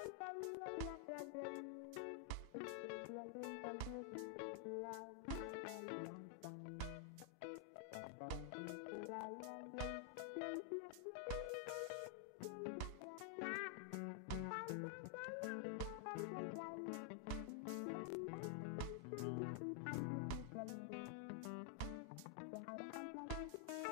やった!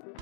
Thank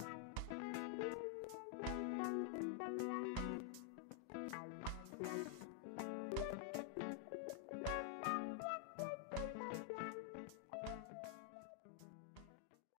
you.